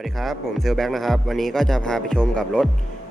วัสดีครับ ผมเซลแบ็กนะครับ วันนี้ก็จะพาไปชมกับรถ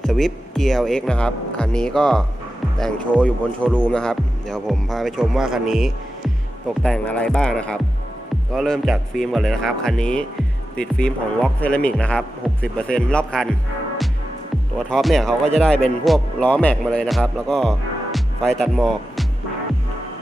Swift GLX นะครับ คันนี้ก็แต่งโชว์อยู่บนโชว์รูมนะครับ เดี๋ยวผมพาไปชมว่าคันนี้ตกแต่งอะไรบ้างนะครับ ก็เริ่มจากฟิล์มก่อนเลยนะครับ คันนี้ติดฟิล์มของ Vox Ceramic นะครับ 60%รอบคัน ตัวท็อปเนี่ยเขาก็จะได้เป็นพวกล้อแม็กมาเลยนะครับ แล้วก็ไฟตัดหมอก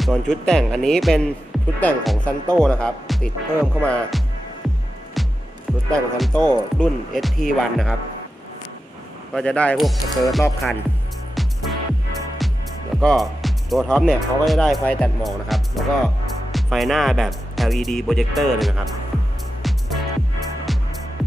ส่วนชุดแต่งอันนี้เป็นชุดแต่งของซันโตนะครับ ติดเพิ่มเข้ามา ชุดแต่งซันโต้รุ่น ST1 นะครับ ก็จะได้พวกสเกิร์ตรอบคัน แล้วก็ตัวท็อปเนี่ยเขาก็จะได้ไฟตัดหมอกนะครับ แล้วก็ไฟหน้าแบบ LED โปรเจคเตอร์เลยนะครับ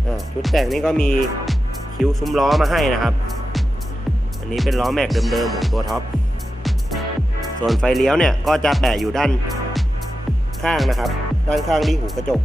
อ่าชุดแต่งนี่ก็มีคิ้วซุ้มล้อมาให้นะครับ อันนี้เป็นล้อแม็กเดิมๆของตัวท็อป ส่วนไฟเลี้ยวเนี่ยก็จะแปะอยู่ด้านข้างนะครับ ด้านข้างที่หูกระจก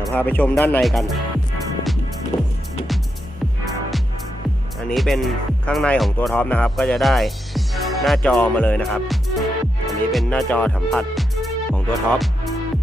ดี๋ยวพาไปชมด้านในกัน อันนี้เป็นข้างในของตัวท็อปนะครับ ก็จะได้หน้าจอมาเลยนะครับ อันนี้เป็นหน้าจอสัมผัสของตัวท็อป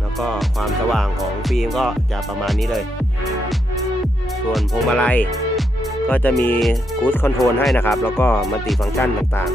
แล้วก็ความสว่างของฟิล์มก็จะประมาณนี้เลย ส่วนพวงมาลัยก็จะมีกู๊ดคอนโทรลให้นะครับ แล้วก็มัลติฟังก์ชันต่าง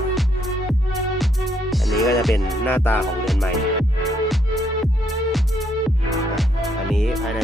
ๆ อันนี้ก็จะเป็นหน้าตาของเรือนใหม่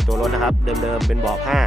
ตัวรถนะครับ เดิมๆเป็นเบาะผ้า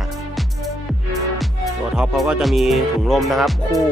ตัวท็อปเขาก็จะมีถุงลมนะครับ คู่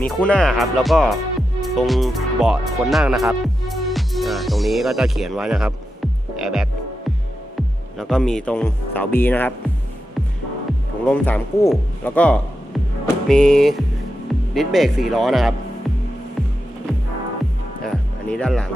มีคู่หน้าครับ แล้วก็ตรงเบาะคนนั่งนะครับตรงนี้ก็จะเขียนไว้นะครับ airbag แล้วก็มีตรงเสาบีนะครับถุงลมสามคู่ แล้วก็มีดิสเบรกสี่ล้อนะครับออันนี้ด้านหลัง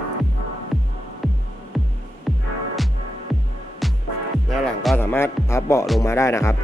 ด้าหลังก็สามารถพับเบาะลงมาได้นะครับ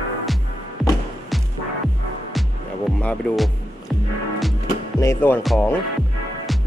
เดี๋ยวผมพาไปดู ในส่วนของ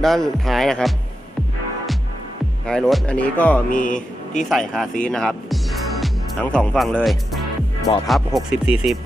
ด้านท้ายนะครับ ท้ายรถอันนี้ก็มีที่ใส่คาซีนะครับ ทั้งสองฝั่งเลยเบาะพับ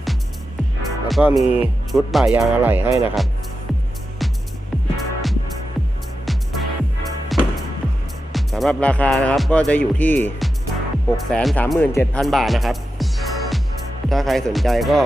60-40 แล้วก็มีชุดป่ายางอะไหล่ให้นะครับสำหรับราคานะครับก็จะอยู่ที่ 637,000 บาทนะครับ ถ้าใครสนใจก็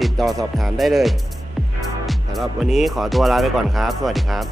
ติดต่อสอบถามได้เลยสำหรับวันนี้ขอตัวลาไปก่อนครับ สวัสดีครับ